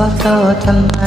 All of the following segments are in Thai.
อโทษทำไม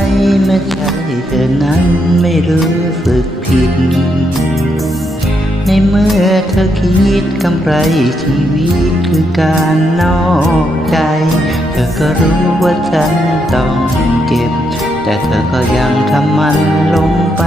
ไม่ใช่เธอนั้นไม่รู้สึกผิด ในเมื่อเธอคิดกำไรชีวิตคือการนอกใจ เธอก็รู้ว่าฉันต้องเก็บ แต่เธอก็ยังทำมันลงไป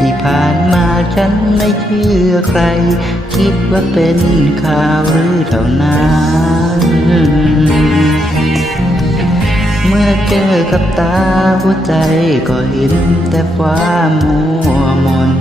ที่ผ่านมาฉันไม่เชื่อใคร คิดว่าเป็นข่าวหรือเท่านั้น เมื่อเจอกับตาหัวใจก็เห็นแต่ความมัวมน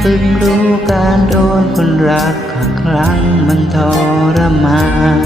เพิ่งรู้การโดนคนรักหักครั้งมันทรมาน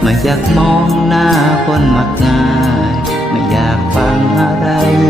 ไม่อยากมองหน้าคนมักง่าย ไม่อยากฟังอะไร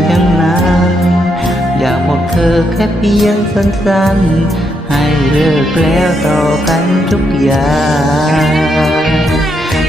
ทั้งนั้น อยากบอกเธอแค่เพียงสั้นๆ ให้เลิกแล้วต่อกันทุกอย่าง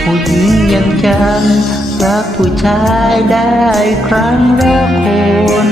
ผู้หญิงอย่างฉัน กผู้ชายได้ครั้งละคน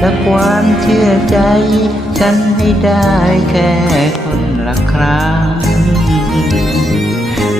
และความเชื่อใจ ฉันให้ได้แค่คนละครั้ง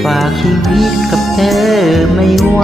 ฝากชีวิตกับเธอไม่ไหว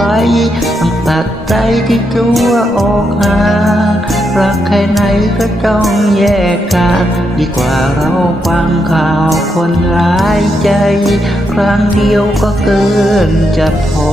ต้องตัดใจที่ตัวออกห่างรักแค่ไหนก็ต้องแยกทางดีกว่าเราฟังข่าวคนร้ายใจ ครั้งเดียวก็เกินจะพอ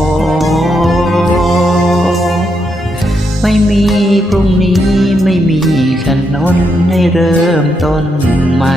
มีพรุ่งนี้ไม่มีฉันนนให้เริ่มต้นใหม่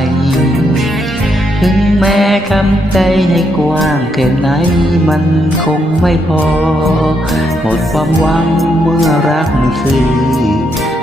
ถึงแม้คำใจให้กว้างแค่ไหนมันคงไม่พอ หมดความหวังเมื่อรักไม่ซื่อ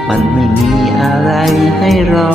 มันไม่มีอะไรให้รอ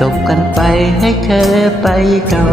จบกันไปให้เธอไปต่อ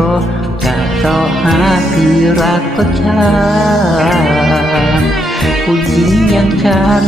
จะต่อหาที่รักก็ช่างผู้หญิงอย่างฉัน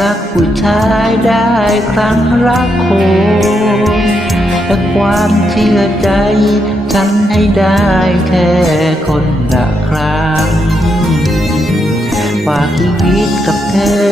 รักผู้ชายได้ครั้งรักคนและความเชื่อใจ ฉันให้ได้แค่คนละครั้งฝากชีวิตกับเธอ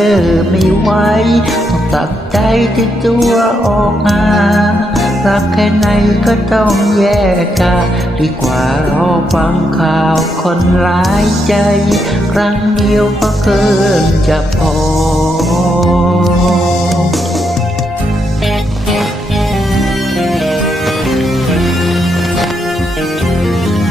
ไม่ไหวต้องตัดใจที่ตัวออกมา รักแค่ไหนก็ต้องแยกกันดีกว่ารอฟังข่าวคนร้ายใจ ครั้งเดียวก็เกินจะพอ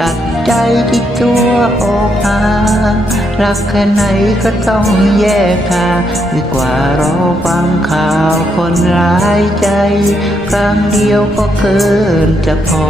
ตัดใจที่ตัวออกหา รักแค่ไหนก็ต้องแยกทางดีกว่ารอฟังข่าวคนร้ายใจ ครั้งเดียวก็เกินจะพอ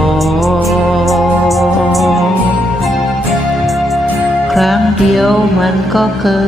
ครั้งเดียวมันก็เกิ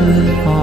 นพอ